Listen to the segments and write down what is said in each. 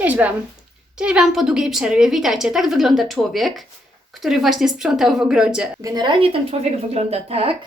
Cześć Wam. Cześć Wam po długiej przerwie. Witajcie. Tak wygląda człowiek, który właśnie sprzątał w ogrodzie. Generalnie ten człowiek wygląda tak.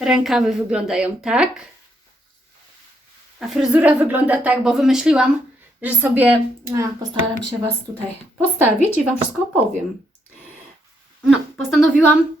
Rękawy wyglądają tak. A fryzura wygląda tak, bo wymyśliłam, że sobie a, postaram się Was tutaj postawić i Wam wszystko opowiem. No, postanowiłam,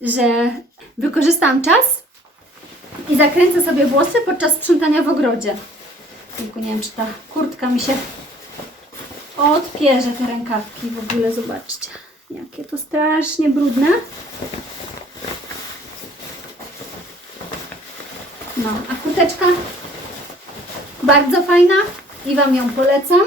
że wykorzystam czas i zakręcę sobie włosy podczas sprzątania w ogrodzie. Tylko nie wiem, czy ta kurtka mi się odpierze te rękawki. W ogóle zobaczcie, jakie to strasznie brudne. No, a kurteczka bardzo fajna i Wam ją polecam.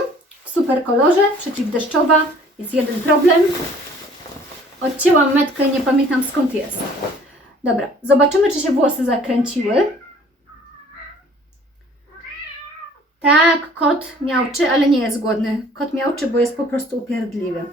W super kolorze, przeciwdeszczowa. Jest jeden problem. Odcięłam metkę i nie pamiętam skąd jest. Dobra, zobaczymy, czy się włosy zakręciły. Tak, kot miałczy, ale nie jest głodny. Kot miałczy, bo jest po prostu upierdliwy.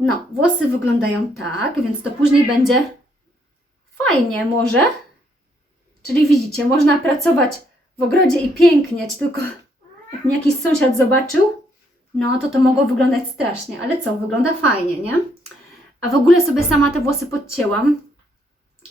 No, włosy wyglądają tak, więc to później będzie fajnie może. Czyli widzicie, można pracować w ogrodzie i pięknieć, tylko jak mnie jakiś sąsiad zobaczył, no to to mogło wyglądać strasznie, ale co, wygląda fajnie, nie? A w ogóle sobie sama te włosy podcięłam,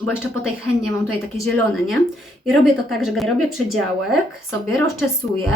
bo jeszcze po tej hennie mam tutaj takie zielone, nie? I robię to tak, że robię przedziałek, sobie rozczesuję,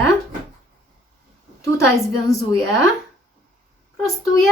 tutaj związuję, prostuję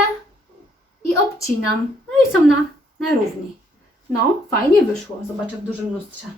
i obcinam. No i są na, na równi. No, fajnie wyszło. Zobaczę w dużym lustrze.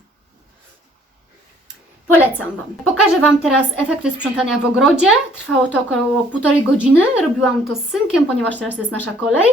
Polecam Wam. Pokażę Wam teraz efekty sprzątania w ogrodzie. Trwało to około półtorej godziny. Robiłam to z synkiem, ponieważ teraz jest nasza kolej.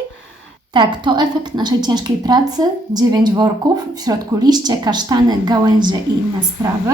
Tak, to efekt naszej ciężkiej pracy. 9 worków, w środku liście, kasztany, gałęzie i inne sprawy.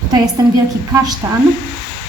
Tutaj jest ten wielki kasztan,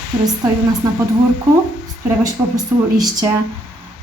który stoi u nas na podwórku, z którego się po prostu liście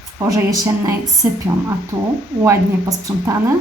w porze jesiennej sypią, a tu ładnie posprzątane,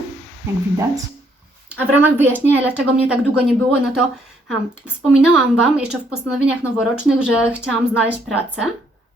jak widać. A w ramach wyjaśnienia, dlaczego mnie tak długo nie było, no to ha, wspominałam Wam jeszcze w postanowieniach noworocznych, że chciałam znaleźć pracę,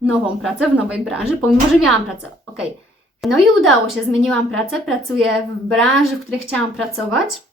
nową pracę w nowej branży, pomimo, że miałam pracę. Okej. No i udało się, zmieniłam pracę, pracuję w branży, w której chciałam pracować.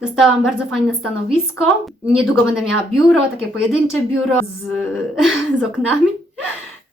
Dostałam bardzo fajne stanowisko. Niedługo będę miała biuro, takie pojedyncze biuro z, z oknami.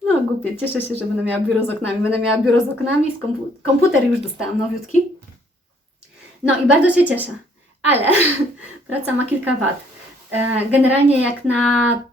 No głupie, cieszę się, że będę miała biuro z oknami. Będę miała biuro z oknami, z kompu- komputer już dostałam nowiutki. No i bardzo się cieszę, ale praca ma kilka wad. E, Generalnie jak na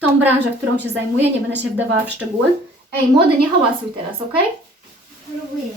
tą branżę, którą się zajmuję, nie będę się wdawała w szczegóły. Ej, młody, nie hałasuj teraz, ok? Próbuję.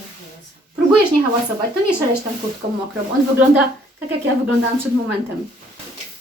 Próbujesz nie hałasować, to nie szaleć tą kurtką mokrą. On wygląda tak, jak ja wyglądałam przed momentem.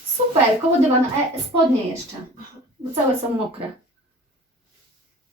Super, koło dywanu. E, spodnie jeszcze, bo całe są mokre.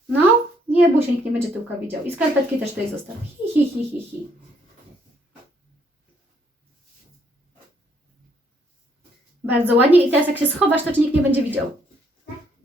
No, nie bój się, nikt nie będzie tyłka widział. I skarpetki też tutaj zostaw. Hi, hi, hi, hi, hi. Bardzo ładnie. I teraz jak się schowasz, to ci nikt nie będzie widział.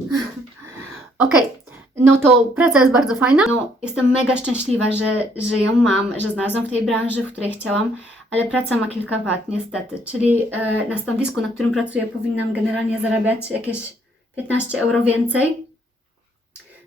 Okej. No to praca jest bardzo fajna. No, jestem mega szczęśliwa, że, że ją mam, że znalazłam w tej branży, w której chciałam, ale praca ma kilka wad, niestety. Czyli e, na stanowisku, na którym pracuję, powinnam generalnie zarabiać jakieś 15 euro więcej.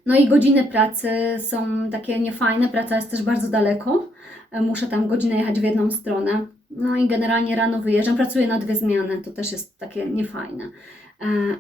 No i godziny pracy są takie niefajne, praca jest też bardzo daleko. E, Muszę tam godzinę jechać w jedną stronę. No i generalnie rano wyjeżdżam, pracuję na dwie zmiany, to też jest takie niefajne.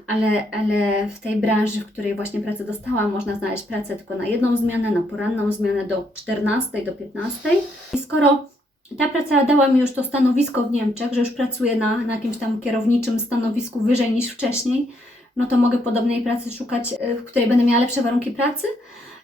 Ale, ale w tej branży, w której właśnie pracę dostałam, można znaleźć pracę tylko na jedną zmianę, na poranną zmianę do 14, do 15. I skoro ta praca dała mi już to stanowisko w Niemczech, że już pracuję na, na jakimś tam kierowniczym stanowisku wyżej niż wcześniej, no to mogę podobnej pracy szukać, e, w której będę miała lepsze warunki pracy.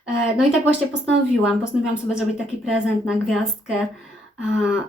E, No i tak właśnie postanowiłam. Postanowiłam sobie zrobić taki prezent na gwiazdkę.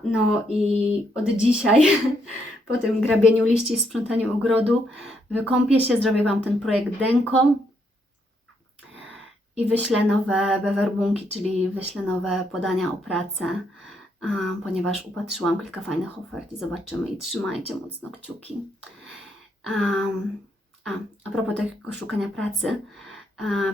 No i od dzisiaj, po tym grabieniu liści i sprzątaniu ogrodu, wykąpię się, zrobię Wam ten projekt denką i wyślę nowe bewerbunki, czyli wyślę nowe podania o pracę, ponieważ upatrzyłam kilka fajnych ofert i zobaczymy i trzymajcie mocno kciuki. A, a propos tego szukania pracy,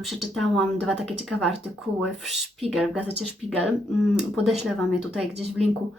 przeczytałam dwa takie ciekawe artykuły w Spiegel, w gazecie Spiegel. Mm, Podeślę Wam je tutaj gdzieś w linku,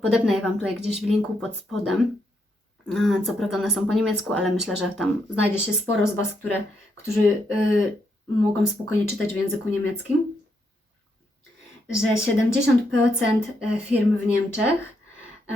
podepnę je Wam tutaj gdzieś w linku pod spodem. Co prawda one są po niemiecku, ale myślę, że tam znajdzie się sporo z Was, które, którzy y, mogą spokojnie czytać w języku niemieckim. Że 70% firm w Niemczech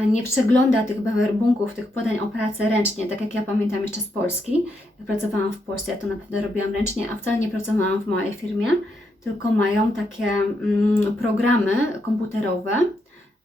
nie przegląda tych bewerbunków, tych podań o pracę ręcznie, tak jak ja pamiętam jeszcze z Polski. Pracowałam w Polsce, ja to naprawdę robiłam ręcznie, a wcale nie pracowałam w małej firmie, tylko mają takie mm, programy komputerowe,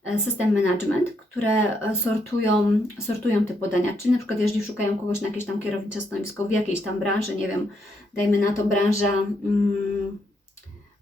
e, system management, które e, sortują, sortują te podania. Czyli na przykład, jeżeli szukają kogoś na jakieś tam kierownicze stanowisko w jakiejś tam branży, nie wiem, dajmy na to branża mm,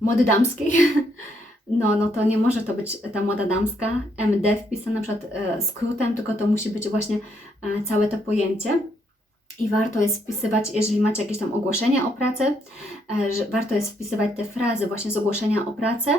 mody damskiej, no, no to nie może to być ta moda damska, MD wpisane na przykład e, skrótem, tylko to musi być właśnie e, całe to pojęcie. I warto jest wpisywać, jeżeli macie jakieś tam ogłoszenie o pracę, e, że warto jest wpisywać te frazy właśnie z ogłoszenia o pracę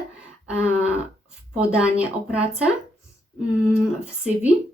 w podanie o pracę mm, w CV,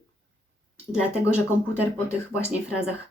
dlatego że komputer po tych właśnie frazach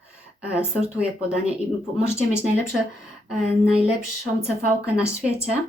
sortuje podanie i możecie mieć najlepsze, najlepszą CV-kę na świecie,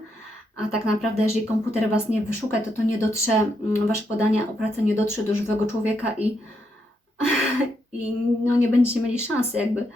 a tak naprawdę jeżeli komputer Was nie wyszuka, to to nie dotrze, mm, Wasze podanie o pracę nie dotrze do żywego człowieka i, i no nie będziecie mieli szansy jakby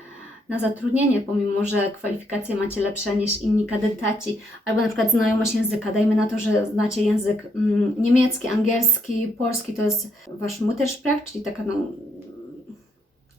na zatrudnienie, pomimo że kwalifikacje macie lepsze niż inni kandydaci, albo na przykład znajomość języka. Dajmy na to, że znacie język mm, niemiecki, angielski, polski, to jest Wasz Muttersprach, czyli taka no,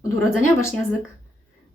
od urodzenia Wasz język,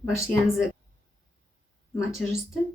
Wasz język macierzysty?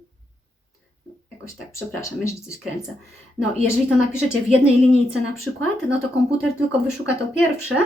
Jakoś tak, przepraszam, jeżeli coś kręcę. No, jeżeli to napiszecie w jednej linijce na przykład, no to komputer tylko wyszuka to pierwsze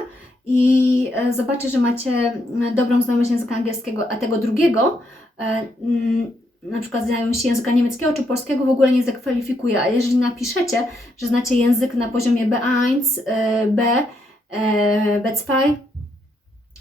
i e, zobaczy, że macie mm, dobrą znajomość języka angielskiego, a tego drugiego, e, mm, na przykład znajomość języka niemieckiego czy polskiego w ogóle nie zakwalifikuje. A jeżeli napiszecie, że znacie język na poziomie B1, e, B, e, B2,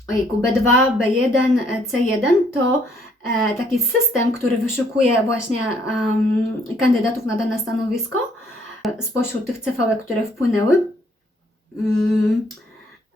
ojejku, B2, B1, e, C1, to e, taki system, który wyszukuje właśnie em, kandydatów na dane stanowisko e, spośród tych CV, które wpłynęły mm,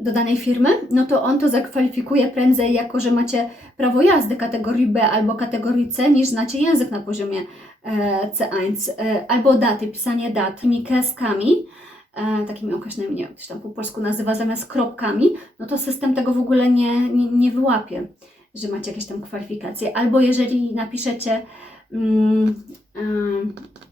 do danej firmy, no to on to zakwalifikuje prędzej jako, że macie prawo jazdy kategorii B albo kategorii C, niż znacie język na poziomie e, C1, e, albo daty, pisanie dat tymi kreskami, e, takimi określonymi, nie wiem, jak się tam po polsku nazywa, zamiast kropkami, no to system tego w ogóle nie, nie, nie wyłapie, że macie jakieś tam kwalifikacje. Albo jeżeli napiszecie mm,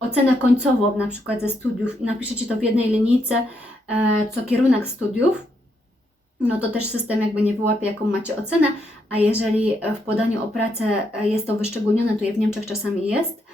ocenę końcową na przykład ze studiów i napiszecie to w jednej linijce, e, co kierunek studiów, no to też system jakby nie wyłapie, jaką macie ocenę, a jeżeli w podaniu o pracę e, jest to wyszczególnione, to je w Niemczech czasami jest,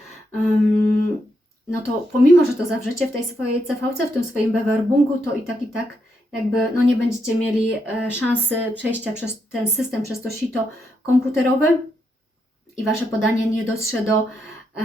no to pomimo, że to zawrzecie w tej swojej CV, w tym swoim bewerbungu, to i tak, i tak jakby no nie będziecie mieli e, szansy przejścia przez ten system, przez to sito komputerowe i Wasze podanie nie dotrze do e,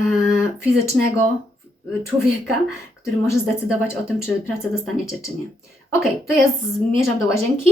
fizycznego e, człowieka, który może zdecydować o tym, czy pracę dostaniecie, czy nie. Ok, to ja zmierzam do łazienki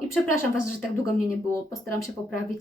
i przepraszam Was, że tak długo mnie nie było, postaram się poprawić,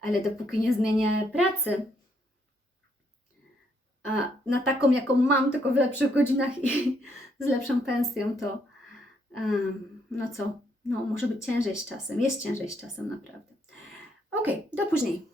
ale dopóki nie zmienię pracy na taką, jaką mam, tylko w lepszych godzinach i z lepszą pensją, to no co, no może być ciężej z czasem, jest ciężej z czasem naprawdę. Ok, do później.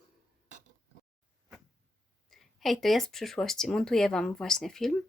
Hej, to jest przyszłości. Montuję Wam właśnie film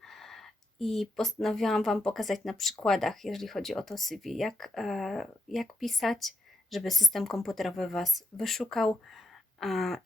i postanowiłam Wam pokazać na przykładach, jeżeli chodzi o to CV, jak, e, jak pisać, żeby system komputerowy Was wyszukał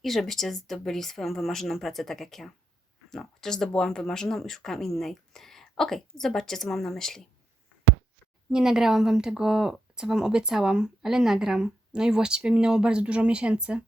i żebyście zdobyli swoją wymarzoną pracę, tak jak ja. No, chociaż zdobyłam wymarzoną i szukam innej. Ok, zobaczcie, co mam na myśli. Nie nagrałam Wam tego, co Wam obiecałam, ale nagram. No i właściwie minęło bardzo dużo miesięcy.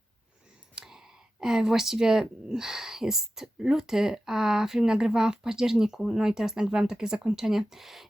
E, właściwie mm, jest luty, a film nagrywałam w październiku. No i teraz nagrywam takie zakończenie.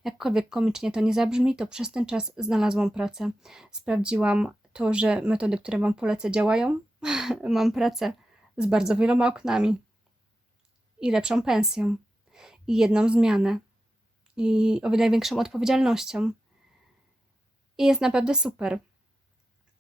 Jakkolwiek komicznie to nie zabrzmi, to przez ten czas znalazłam pracę. Sprawdziłam to, że metody, które Wam polecę, działają. Mam pracę z bardzo wieloma oknami i lepszą pensją, i jedną zmianę, i o wiele większą odpowiedzialnością. I jest naprawdę super.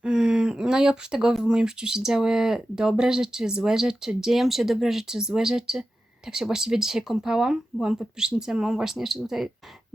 Mm, No i oprócz tego w moim życiu się działy dobre rzeczy, złe rzeczy, dzieją się dobre rzeczy, złe rzeczy. Tak się właściwie dzisiaj kąpałam. Byłam pod prysznicem, mam właśnie jeszcze tutaj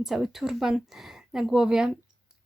cały turban na głowie.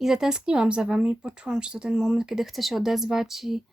I zatęskniłam za wami. Poczułam, że to ten moment, kiedy chcę się odezwać i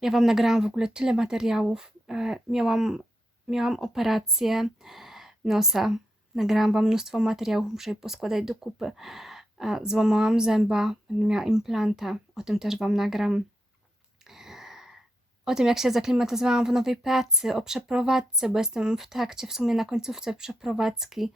ja wam nagrałam w ogóle tyle materiałów. E, Miałam, miałam operację nosa. Nagrałam wam mnóstwo materiałów, muszę je poskładać do kupy. Złamałam zęba, będę miała implanta. O tym też Wam nagram. O tym, jak się zaklimatyzowałam w nowej pracy, o przeprowadzce, bo jestem w trakcie, w sumie na końcówce przeprowadzki.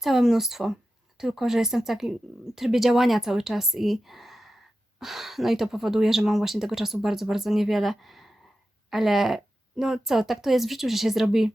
Całe mnóstwo. tylko że jestem w takim trybie działania cały czas i no i to powoduje, że mam właśnie tego czasu bardzo, bardzo niewiele. Ale no co, tak to jest w życiu, że się zrobi,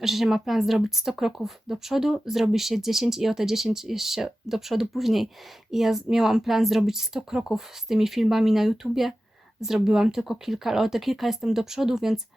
że się ma plan zrobić 100 kroków do przodu, zrobi się 10 i o te 10 jest się do przodu później. I ja miałam plan zrobić 100 kroków z tymi filmami na YouTubie. Zrobiłam tylko kilka, ale o te kilka jestem do przodu, więc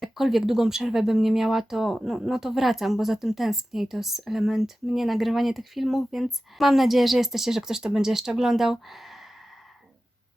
jakkolwiek długą przerwę bym nie miała, to, no, no to wracam, bo za tym tęsknię i to jest element mnie, nagrywanie tych filmów, więc mam nadzieję, że jesteście, że ktoś to będzie jeszcze oglądał.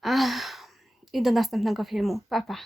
Ach, I do następnego filmu. Pa, pa.